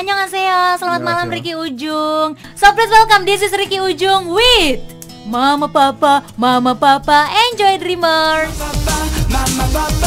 Annyeonghaseyo, selamat malam Ricky Ujung. So please welcome, this is Ricky Ujung with Mama Papa, Mama Papa, enjoy Dreamers Mama papa gombal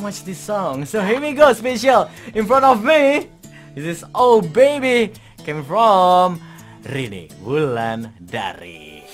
much this song. So here we go, special. In front of me, is this is Oh Baby, came from Rini Wulan Dari.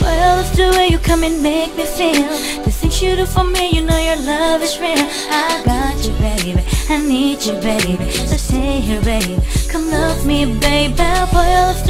Well, it's the way you come and make me feel. The things you do for me, you know your love is real. I got you, baby, I need you, baby. So stay here, baby, come love me, baby.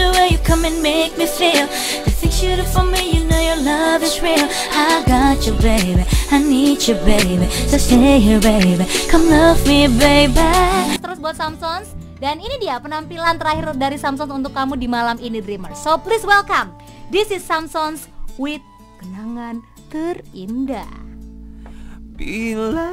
The way you come and make me feel. The things you do for me, you love is real. I got you, baby, I need you, baby. So stay here, baby, come love me, baby. Terus buat Samsons Dan ini dia penampilan terakhir dari Samsons untuk kamu di malam ini Dreamers So please welcome. This is Samsons with kenangan terindah. Bila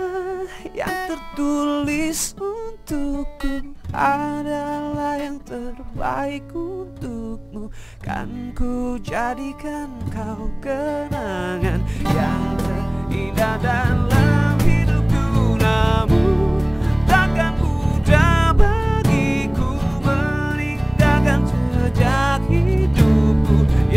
yang tertulis untukku adalah yang terbaik untukmu. Kan ku jadikan kau kenangan yang terindah dalam hidupku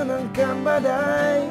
menenangkan badai.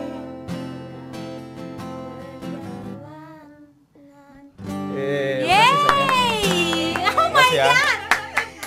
Yeay! Oh my ya. god.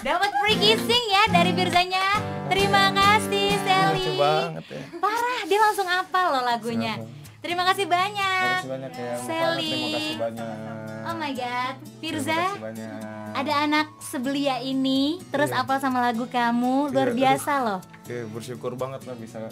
Dapat free kissing ya dari Firzanya Terima kasih Sally. Lucu banget ya. Parah dia langsung apal loh lagunya. Terima kasih banyak. Banyak ya. Sally Terima kasih banyak. Oh my god. Firza Terima kasih banyak. ada anak sebelia ini terus Iya. apal sama lagu kamu. Luar Iya, biasa loh Oke, bersyukur banget lah bisa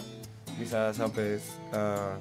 bisa sampai eh,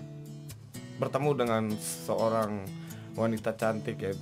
bertemu dengan seorang wanita cantik ya.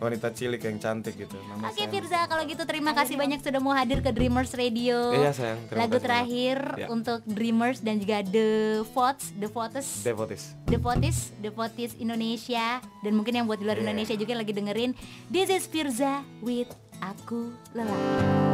Wanita cilik yang cantik gitu. Nama Oke saya- Firza kalau gitu terima kasih banyak sudah mau hadir ke Dreamers Radio Iya, sayang. Terima Lagu kasih terakhir. Ya. untuk Dreamers dan juga The Votes The Votes Devotis. The Votis The Votis Indonesia Dan mungkin yang buat di luar Yeah. Indonesia juga yang lagi dengerin This is Firza with Aku Lelah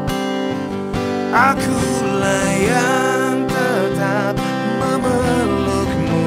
Akulah yang tetap memelukmu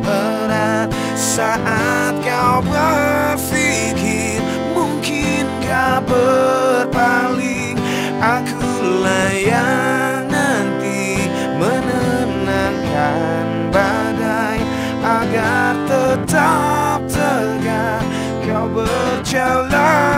erat Saat kau berpikir mungkin kau berpaling. Akulah yang nanti menenangkan badai Agar tetap tegak. Kau berjalan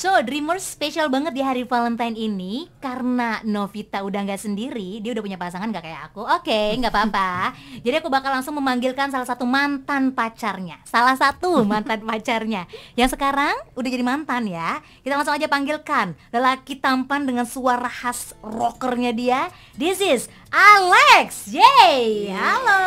So Dreamers spesial banget di hari Valentine ini Karena Novita udah nggak sendiri Dia udah punya pasangan nggak kayak aku. Oke nggak apa-apa. Jadi aku bakal langsung memanggilkan salah satu mantan pacarnya. Salah satu mantan pacarnya. Yang sekarang udah jadi mantan ya. Kita langsung aja panggilkan Lelaki tampan dengan suara khas rockernya dia. This is Alex. Yeay Halo.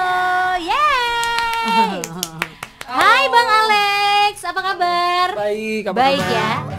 Yeay Hai Bang Alex. Apa kabar? Baik, apa Baik kabar? ya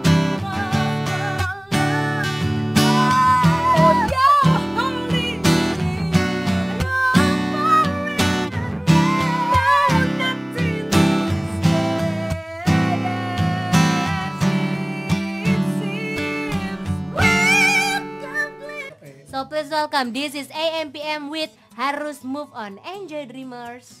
So please welcome, this is AMPM with Harus Move On. Enjoy Dreamers.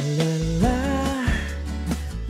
Lelah,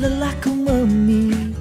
lelahku memilih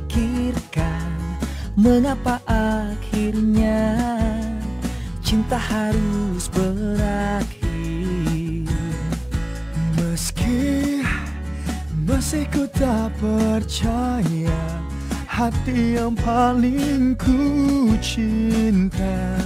Mengapa akhirnya cinta harus berakhir masih ku tak percaya Hati yang paling ku cinta.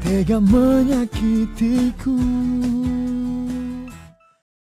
Tega menyakitiku